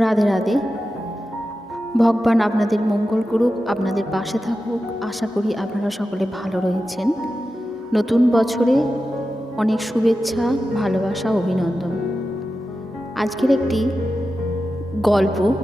রাধে রাধে। ভগবান আপনাদের মঙ্গল করুক, আপনাদের পাশে থাকুক। আশা করি আপনারা সকলে ভালো রয়েছেন। নতুন বছরে অনেক শুভেচ্ছা, ভালোবাসা, অভিনন্দন। আজকের একটি গল্প।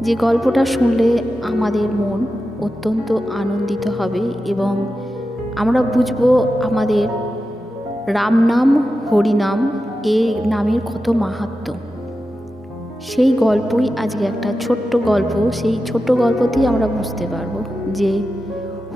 যে গল্পটা শুনলে আমাদের মন অত্যন্ত আনন্দিত হবে এবং আমরা বুঝব আমাদের রাম নাম হরিনাম এ নামের কত মাহাত্ম্য সেই গল্পই আজকে একটা ছোট্ট গল্প, সেই ছোট্ট গল্পতেই আমরা বুঝতে পারব যে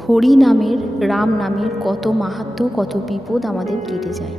হরি নামের, রাম নামের কত মাহাত্ম্য কত বিপদ আমাদের কেটে যায়।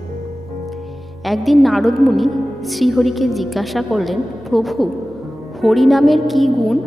একদিন নারদমুনি শ্রীহরিকে জিজ্ঞাসা করলেন, প্রভু, হরি নামের কী গুণ?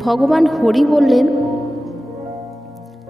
ভগবান হরি বললেন,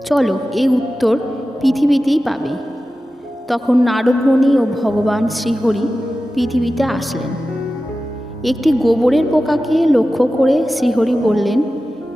চলো এই উত্তর পৃথিবীতেই পাবে। তখন নারদমণি ও ভগবান শ্রীহরি পৃথিবীতে আসলেন। একটি গোবরের পোকাকে লক্ষ্য করে শ্রীহরি বললেন,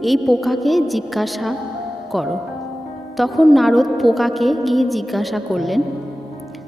এই পোকাকে জিজ্ঞাসা করো। তখন নারদ পোকাকে গিয়ে জিজ্ঞাসা করলেন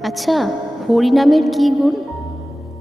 আচ্ছা হরিনামের কী গুণ?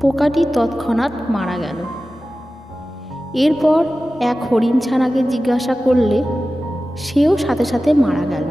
পোকাটি তৎক্ষণাৎ মারা গেল। এরপর এক হরিণ ছানাকে জিজ্ঞাসা করলে, সেও সাথে সাথে মারা গেল।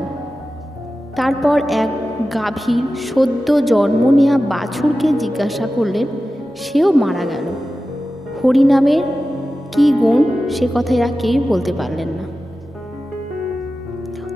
তারপর এক গাভীর সদ্য জন্ম নেওয়া বাছুরকে জিজ্ঞাসা করলেন, সেও মারা গেল। হরিনামের কী গুণ, সে কথা এরা কেউই বলতে পারলেন না।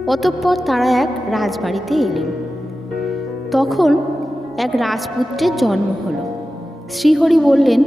অতঃপর তারা এক রাজবাড়িতে এলেন। তখন এক রাজপুত্রের জন্ম হলো। শ্রীহরি বললেন,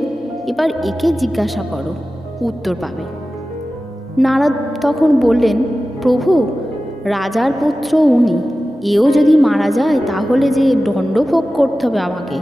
এবার একে জিজ্ঞাসা করো, উত্তর পাবে। নারদ তখন বললেন, প্রভু, রাজার পুত্র উনি। এও যদি মারা যায়, তাহলে যে দণ্ডভোগ করতে হবে আমাকে।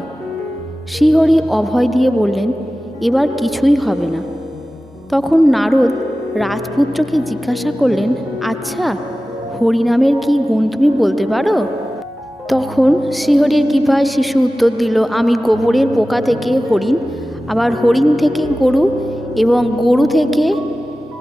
শ্রীহরি অভয় দিয়ে বললেন, এবার কিছুই হবে না। তখন নারদ রাজপুত্রকে জিজ্ঞাসা করলেন আচ্ছা হরিনামের কি গুণ তুমি বলতে পারো? তখন শ্রীহরির কৃপায় শিশু উত্তর দিল, আমি গোবরের পোকা থেকে হরিণ, আবার হরিণ থেকে গরু এবং গরু থেকে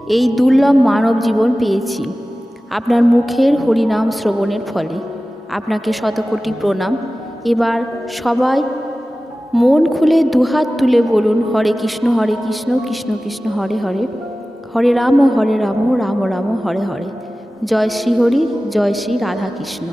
এই দুর্লভ মানব জীবন পেয়েছি। আপনার মুখের হরিনাম শ্রবণের ফলে। আপনাকে শতকোটি প্রণাম। এবার সবাই মন খুলে দুহাত তুলে বলুন, হরে কৃষ্ণ হরে কৃষ্ণ কৃষ্ণ কৃষ্ণ, হরে হরে। হরে রাম হরে রাম রাম রাম, হরে হরে। জয় শ্রী হরি জয় শ্রী রাধাকৃষ্ণ।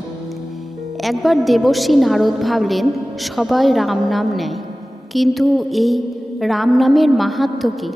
একবার দেবশ্রী নারদ ভাবলেন, সবাই রাম নাম নেয়। কিন্তু এই রাম নামের মাহাত্ম্য কী?